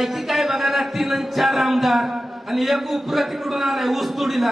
लायकी काय बघा ना तीन आणि चार आमदार आणि एक उपरा तिकडून आलाय? ऊसतोडीला.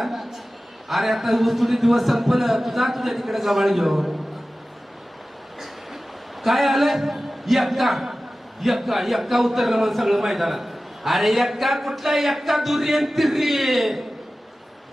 अरे आता ऊसतोडी दिवस संपलं तू जा तुझ्या तिकडे जवळ घेऊ काय आलंय? एक्का. एक्का एक्का उतरलं मग सगळं मैदानात. अरे एक्का कुठला? एक्का दुर्री आणि तिर्री.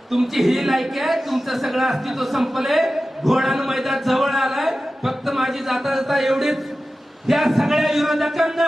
तुमची ही लायकी आहे तुमचं सगळं अस्तित्व संपलंय. घोडानं मैदान जवळ आलाय. फक्त माझी जाता जाता एवढीच. या सगळ्या विरोधकांना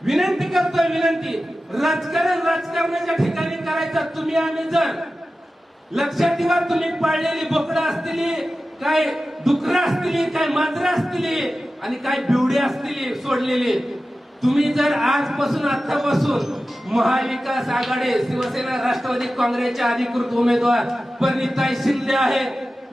विनंती करतोय विनंती. राजकारण राजकारणाच्या ठिकाणी करायचं तुम्ही आम्ही जर. लक्षात ठेवा तुम्ही पाळलेली बोकडं असतील काय डुकरं असतील काय मांजरं असतील आणि काय बिवडे असतील सोडलेले. तुम्ही जर आजपासून आतापासून महाविकास आघाडी शिवसेना राष्ट्रवादी काँग्रेसच्या अधिकृत उमेदवार परिताई शिंदे आहेत.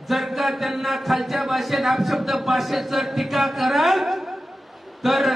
जर का त्यांना खालच्या भाषेत आपशब्द भाषेत जर टीका कराल तर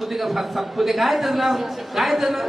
काय पाचपुते का सातपुते काय त्याचं काय त्याचं नाव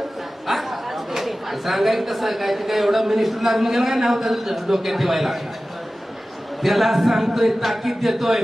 कसं? काय ते काय एवढा मिनिस्टर लागून गेला काय नाव त्याचं डोक्यात ठेवायला? त्याला सांगतोय ताकीद देतोय.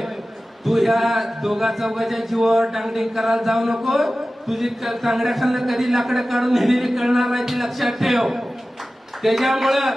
तू ह्या दोघा चौघाच्या जीवावर डांगडिंग करायला जाऊ नको. तुझी क- तांगड्याखांना कधी लाकडं काढून नेलेली करणार नाही ती लक्षात ठेव. त्याच्यामुळं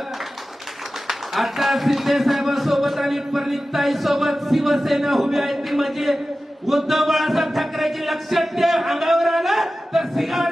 आता शिंदे साहेबांसोबत आणि परिताई सोबत शिवसेना उभी आहे ती म्हणजे उद्धव बाळासाहेब ठाकरेची लक्षात ठेव अंगावर आला तर सिगावर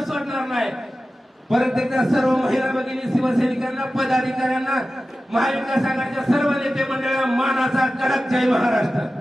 घेतल्याशिवाय सोडणार नाही. परत एकदा सर्व महिला भगिनी शिवसैनिकांना पदाधिकाऱ्यांना महाविकास आघाडीच्या सर्व नेते मंडळाला मानाचा कडक जय महाराष्ट्र.